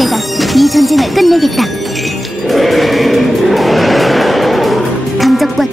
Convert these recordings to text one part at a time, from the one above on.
내가 이 전쟁을 끝내겠다. 강적과.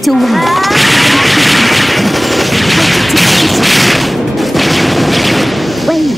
완료.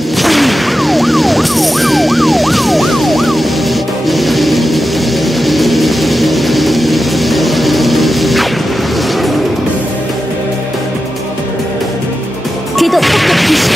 궤도 폭격 기시.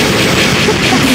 폭격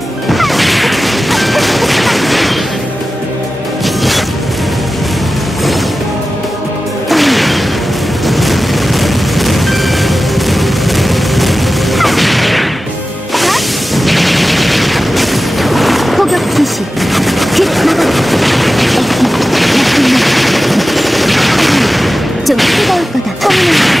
좀 뜨거울 거다. pomna.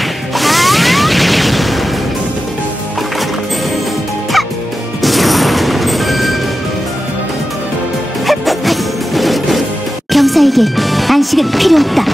병사에게 안식은 필요 없다.